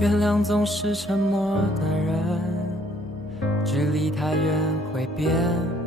原谅总是沉默的人，距离太远会变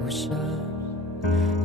无声。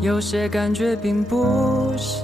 有些感觉并不适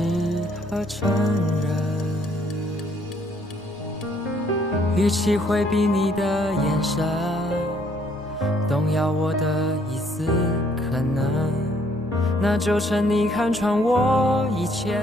合承认。与其回避你的眼神，动摇我的一丝可能，那就趁你看穿我一切，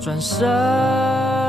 转身。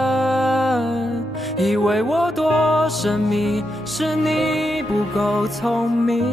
为我多神秘，是你不够聪明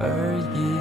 而已。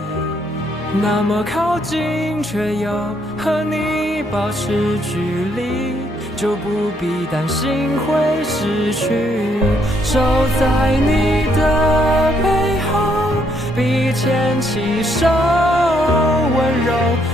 那么靠近，却又和你保持距离，就不必担心会失去。守在你的背后，比牵起手温柔，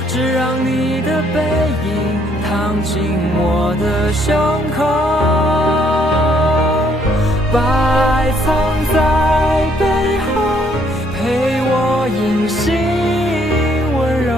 只让你的背影躺进我的胸口。白藏在背后，陪我隐形温柔，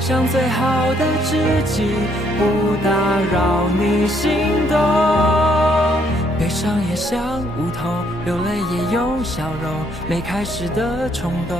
像最好的知己，不打扰你心动。悲伤也像无头，流泪也有笑容，没开始的冲动，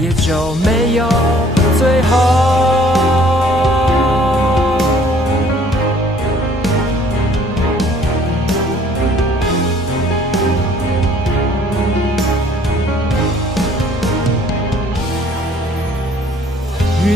也就没有最后。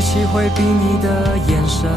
与其回避你的眼神，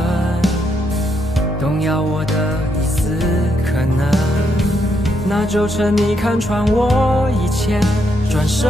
动摇我的一丝可能，那就趁你看穿我以前，转身。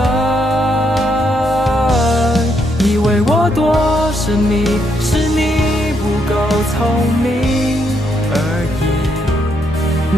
以为我多神秘，是你不够聪明而已。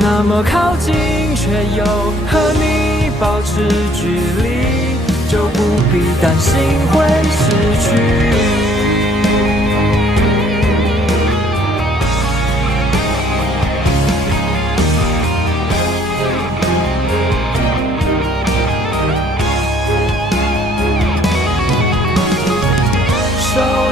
那么靠近，却又和你保持距离，就不必担心会失去。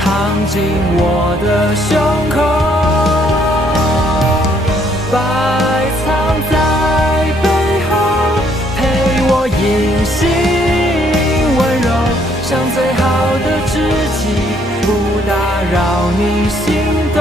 躺进我的胸口，白藏在背后，陪我隐形温柔，像最好的知己，不打扰你心动。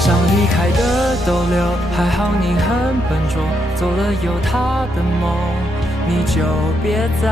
想离开的逗留，还好你很笨拙，做了有他的梦，你就别再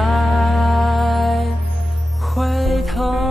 回头。